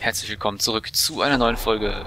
Herzlich willkommen zurück zu einer neuen Folge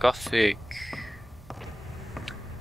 Gothic.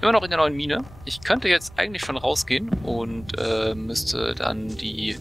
Immer noch in der neuen Mine. Ich könnte jetzt eigentlich schon rausgehen und äh, müsste dann die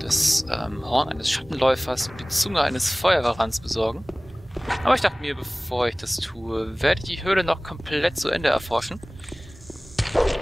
das ähm, Horn eines Schattenläufers und die Zunge eines Feuerwehrrands besorgen. Aber ich dachte mir, bevor ich das tue, werde ich die Höhle noch komplett zu Ende erforschen.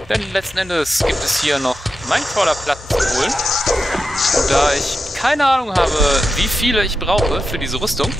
Denn letzten Endes gibt es hier noch Minecrawler-Platten zu holen. Und da ich keine Ahnung habe, wie viele ich brauche für diese Rüstung,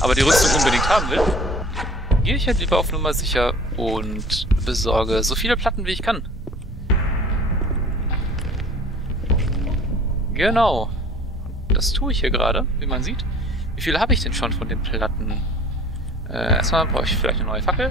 aber die Rüstung unbedingt haben will, gehe ich halt lieber auf Nummer sicher und besorge so viele Platten wie ich kann. Genau. Das tue ich hier gerade, wie man sieht. Wie viele habe ich denn schon von den Platten? Äh, erstmal brauche ich vielleicht eine neue Fackel.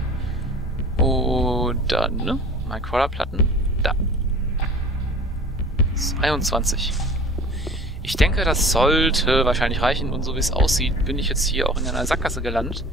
Und dann, ne? Mein Crawler-Platten. Da. 22. Ich denke, das sollte wahrscheinlich reichen und so wie es aussieht, bin ich jetzt hier auch in einer Sackgasse gelandet.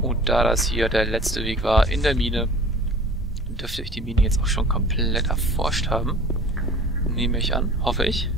Und da das hier der letzte Weg war in der Mine, dürfte ich die Mine jetzt auch schon komplett erforscht haben. Nehme ich an, hoffe ich.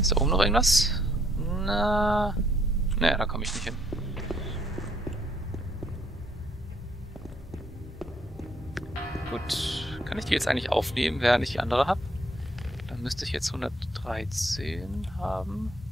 Ist da oben noch irgendwas? Na, naja, da komme ich nicht hin. Gut, kann ich die jetzt eigentlich aufnehmen, während ich die andere habe? Müsste ich jetzt 113 haben.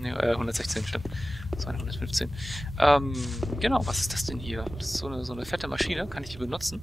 Ne, äh, 116, stimmt. Das waren 115. Ähm, genau, was ist das denn hier? Das ist so eine, so eine fette Maschine. Kann ich die benutzen?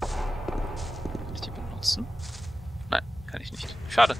Kann ich die benutzen? Nein, kann ich nicht. Schade.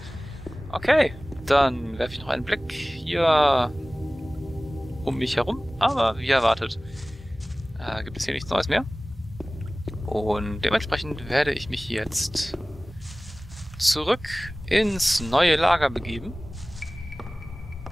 Okay, dann werfe ich noch einen Blick hier um mich herum. Aber wie erwartet, äh, gibt es hier nichts Neues mehr. Und dementsprechend werde ich mich jetzt zurück ins neue Lager begeben.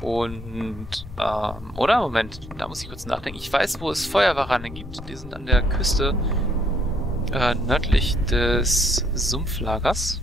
Und, ähm, oder? Moment, da muss ich kurz nachdenken. Ich weiß, wo es Feuerwarane gibt. Die sind an der Küste äh, nördlich des Sumpflagers.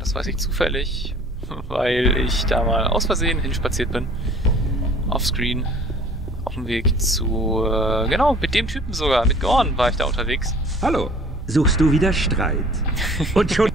Das weiß ich zufällig, weil ich da mal aus Versehen hinspaziert bin. Offscreen. Auf dem Weg zu, äh, genau, mit dem Typen sogar. Mit Gorn war ich da unterwegs. Hallo. Suchst du wieder Streit? Und schon...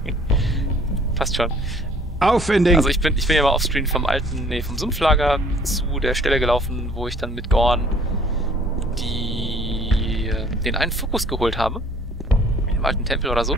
Passt schon. Auf in den... Also ich bin, ich bin ja mal offscreen vom alten, nee, vom Sumpflager zu der Stelle gelaufen, wo ich dann mit Gorn die, den einen Fokus geholt habe. Im alten Tempel oder so.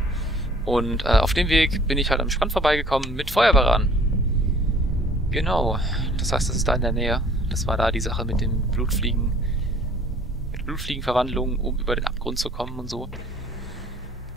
Und äh, auf dem Weg bin ich halt am Strand vorbeigekommen mit Feuerwehrern. Genau. Das heißt, das ist da in der Nähe. Das war da die Sache mit dem Blutfliegen. Mit Blutfliegenverwandlung, um über den Abgrund zu kommen und so.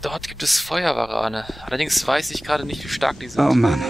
Dort gibt es Feuerwarane. Allerdings weiß ich gerade nicht, wie stark die sind. Oh Mann.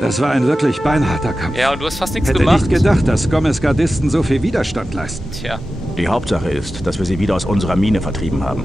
Das war ein wirklich beinharter Kampf. Ja, und du hast fast nichts Hätte gemacht. nicht gedacht, dass Gomez-Gardisten so viel Widerstand leisten. Tja, Die Hauptsache ist, dass wir sie wieder aus unserer Mine vertrieben haben.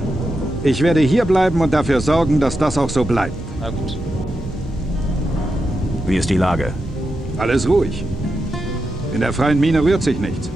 Ich werde hier bleiben und dafür sorgen, dass das auch so bleibt. na gut. Wie ist die Lage? Alles ruhig. In der freien Mine rührt sich nichts.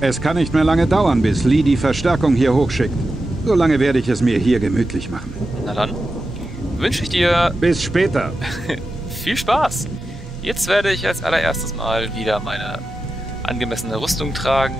Es kann nicht mehr lange dauern, bis Lee die Verstärkung hier hochschickt. Solange werde ich es mir hier gemütlich machen. Na dann wünsche ich dir Bis später. viel Spaß. Jetzt werde ich als allererstes mal wieder meine angemessene Rüstung tragen.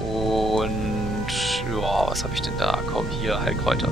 Und ja, was habe ich denn da? Komm, hier, Heilkräuter.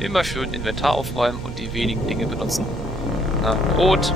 Immer schön Inventar aufräumen und die wenigen Dinge benutzen. Na, Brot.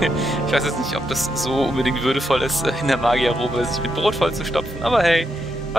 ich weiß jetzt nicht, ob das so unbedingt würdevoll ist, in der Magierrobe sich mit Brot voll zu stopfen, aber hey,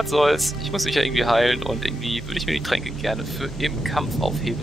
was soll's. Ich muss mich ja irgendwie heilen und irgendwie würde ich mir die Tränke gerne für im Kampf aufheben.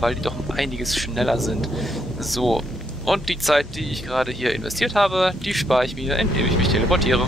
Weil die doch um einiges schneller sind. So, und die Zeit, die ich gerade hier investiert habe, die spare ich mir, indem ich mich teleportiere.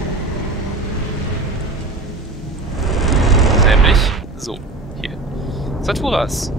Nämlich so, hier. Saturas.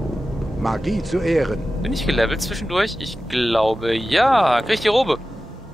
Magie zu Ehren. Bin ich gelevelt zwischendurch? Ich glaube, ja. Krieg ich die Robe?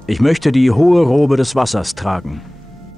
Ich möchte die hohe Robe des Wassers tragen.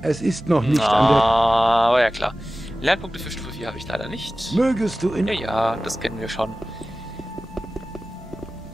Es ist noch nicht an Ah, aber ja klar. Lernpunkte für Stufe 4 habe ich leider nicht. der... Mögest du in Ja, ja, das kennen wir schon.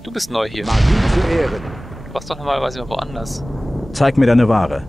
Du bist neu hier. Magie zu Ehren. Du warst doch normalerweise immer woanders. Zeig mir deine Ware.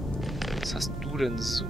Was hast du denn so?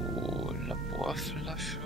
Laborflasche.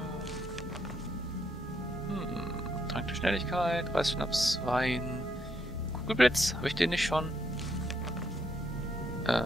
Hm. Trank der Schnelligkeit, Reisschnaps, Wein. Kugelblitz, habe ich den nicht schon? Äh.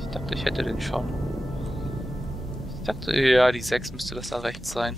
Ich dachte, ich hätte den schon. Ich dachte, ja, die 6 müsste das da rechts sein.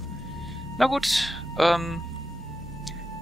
Na gut, ähm.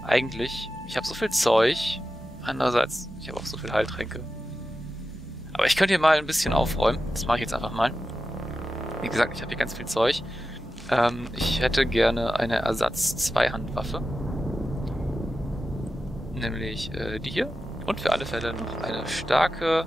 Eigentlich, ich habe so viel Zeug. Andererseits, ich habe auch so viel Heiltränke. Aber ich könnte hier mal ein bisschen aufräumen. Das mache ich jetzt einfach mal. Wie gesagt, ich habe hier ganz viel Zeug. Ähm, ich hätte gerne eine Ersatz-Zweihandwaffe. Nämlich äh, die hier. Und für alle Fälle noch eine starke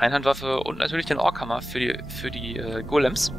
Einhandwaffe und natürlich den Orkhammer für die, für die äh, Golems.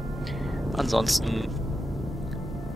Ansonsten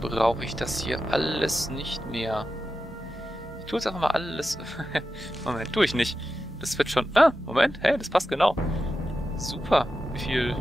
brauche ich das hier alles nicht mehr. Ich tue jetzt einfach mal alles... Moment, tue ich nicht. Das wird schon... Ah, Moment, hey, das passt genau. Super. Wie viel...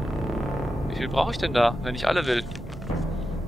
Wie viel brauche ich denn da, wenn ich alle will?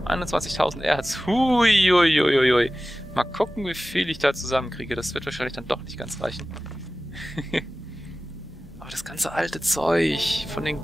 21.000 Erz. Hui, hui, hui, hui. Mal gucken, wie viel ich da zusammenkriege. Das wird wahrscheinlich dann doch nicht ganz reichen. Ganze alte Zeug von den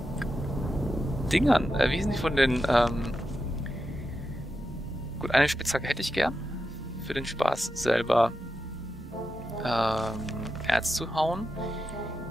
Dingern, äh, wie sind die von den, ähm... Gut, eine Spitzhacke hätte ich gern. Für den Spaß selber ähm, Erz zu hauen.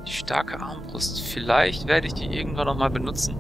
Die starke Armbrust, vielleicht werde ich die irgendwann nochmal benutzen.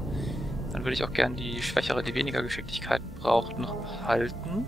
Dann würde ich auch gern die schwächere, die weniger Geschicklichkeit braucht, noch halten.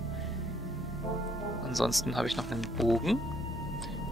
Ansonsten habe ich noch einen Bogen.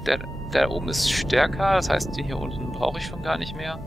Der, der oben ist stärker, das heißt, den hier unten brauche ich schon gar nicht mehr.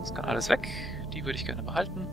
Das kann alles weg. Die würde ich gerne behalten.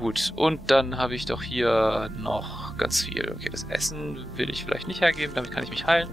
Gut, und dann habe ich doch hier noch ganz viel. Okay, das Essen will ich vielleicht nicht hergeben, damit kann ich mich heilen.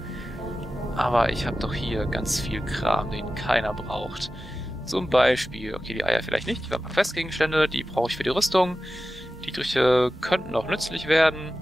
Aber ich habe doch hier ganz viel Kram, den keiner braucht. Zum Beispiel, okay, die Eier vielleicht nicht, die waren Questgegenstände, die brauche ich für die Rüstung. Die Dietriche könnten auch nützlich werden.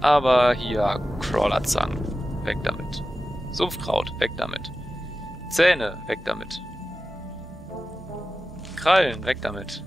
Aber hier, Crawlerzangen, weg damit. Sumpfkraut, weg damit. Zähne, weg damit. Krallen, weg damit.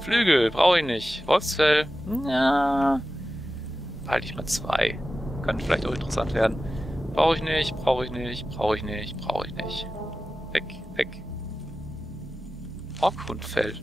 Flügel, brauche ich nicht. Wolfsfell, ja. Behalte ich mal zwei. Könnte vielleicht auch interessant werden. Brauche ich nicht, brauche ich nicht, brauche ich nicht, brauche ich nicht. Weg, weg. Orkhundfell.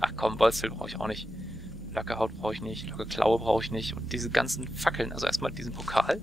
Ach komm, Wolfsfell brauche ich auch nicht. Lackehaut brauche ich nicht, Lacke brauche ich nicht. Und diese ganzen Fackeln, also erstmal diesen Pokal.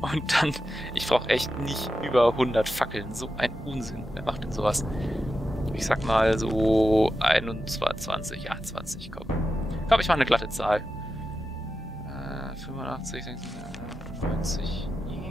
Und dann, ich brauche echt nicht über 100 Fackeln. So ein Unsinn. Wer macht denn sowas? Ich sag mal so 21, ja 20, komm. Ich glaube, ich mache eine glatte Zahl. Äh, 85, 96,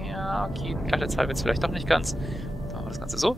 ja, okay, eine glatte Zahl wird es vielleicht doch nicht ganz. Dann machen wir das Ganze so.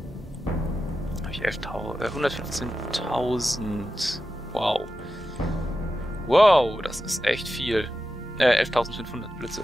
Habe ich 11 äh, 115.000. Wow. Wow, das ist echt viel. Äh, 11.500 Blitze.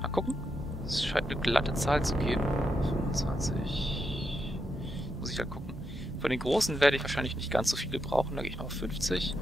Mal gucken. Es scheint eine glatte Zahl zu geben. 25. Muss ich halt gucken. Von den großen werde ich wahrscheinlich nicht ganz so viele brauchen. Da gehe ich mal auf 50.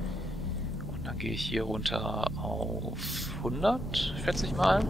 Und dann gehe ich hier runter auf 100, schätze ich mal.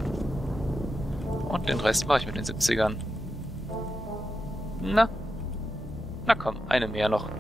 Und den Rest mache ich mit den 70ern. Na. Na komm, eine mehr noch.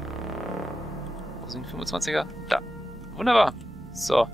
Wo sind die 25er? Da. Wunderbar. So.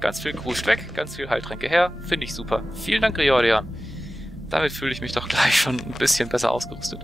Ganz viel Kruscht weg, ganz viel Heiltränke her. Finde ich super. Vielen Dank, Riordian. Damit fühle ich mich doch gleich schon ein bisschen besser ausgerüstet.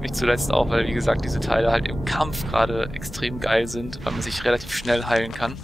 Nicht zuletzt auch, weil, wie gesagt, diese Teile halt im Kampf gerade extrem geil sind, weil man sich relativ schnell heilen kann.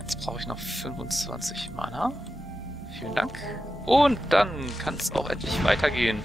Jetzt brauche ich noch 25 Mana. Vielen Dank. Und dann kann es auch endlich weitergehen.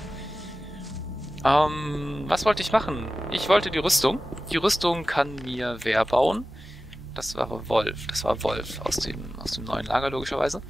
Ähm, was wollte ich machen? Ich wollte die Rüstung. Die Rüstung kann mir wer bauen? Das war Wolf. Das war Wolf aus dem, aus dem neuen Lager, logischerweise.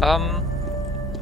Ähm,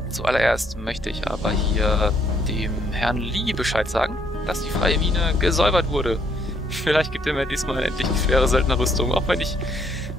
zuallererst möchte ich aber hier dem Herrn Lee Bescheid sagen, dass die freie Mine gesäubert wurde. Vielleicht gibt er mir diesmal endlich die schwere Söldnerrüstung, auch wenn ich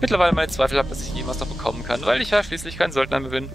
mittlerweile meine Zweifel habe, dass ich jemals noch bekommen kann, weil ich ja schließlich kein Söldner mehr bin.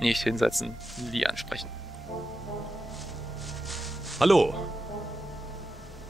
Nicht hinsetzen, Lee ansprechen. Hallo.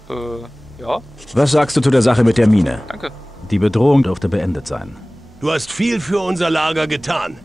Äh, ja, Was sagst du zu der Sache mit der Mine? danke. Die Bedrohung dürfte beendet sein. Du hast viel für unser Lager getan.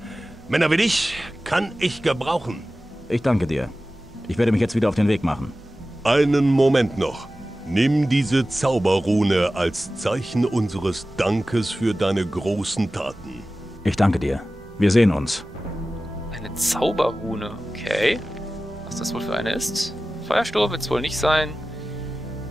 Männer wie dich kann ich gebrauchen. Ich danke dir. Ich werde mich jetzt wieder auf den Weg machen. Einen Moment noch. Nimm diese Zauberrune als Zeichen unseres Dankes für deine großen Taten. Ich danke dir. Wir sehen uns. Eine Zauberrune, okay. Was das wohl für eine ist? Feuersturm wird es wohl nicht sein.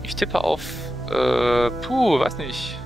Ich tippe auf, äh, puh, weiß nicht.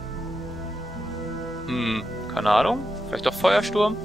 Hm, keine Ahnung. Vielleicht doch Feuersturm?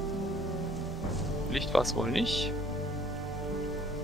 Licht war es wohl nicht.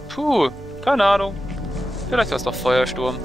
Puh, keine Ahnung. Vielleicht war es doch Feuersturm.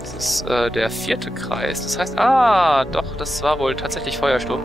Das ist äh, der vierte Kreis. Das heißt, ah, doch, das war wohl tatsächlich Feuersturm.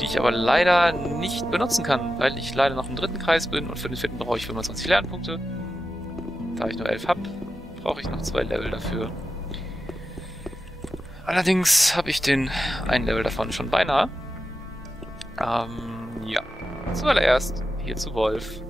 Die ich aber leider nicht benutzen kann, weil ich leider noch im dritten Kreis bin und für den vierten brauche ich 25 Lernpunkte. Da ich nur 11 habe, brauche ich noch zwei Level dafür. Allerdings habe ich den ein Level davon schon beinahe. Ähm, ja. Zuallererst hier zu Wolf.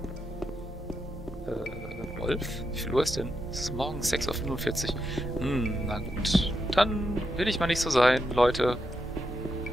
Äh, Wolf? Wie viel Uhr ist denn? Es ist morgens 6.45 Uhr. Hm, na gut. Dann will ich mal nicht so sein, Leute.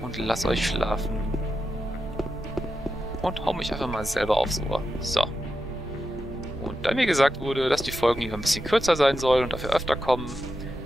Und lass euch schlafen. Und hau mich einfach mal selber aufs Ohr. So. Und da mir gesagt wurde, dass die Folgen lieber ein bisschen kürzer sein sollen und dafür öfter kommen,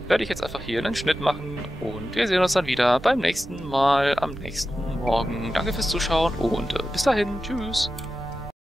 werde ich jetzt einfach hier einen Schnitt machen und wir sehen uns dann wieder beim nächsten Mal am nächsten Morgen. Danke fürs Zuschauen und äh, bis dahin. Tschüss.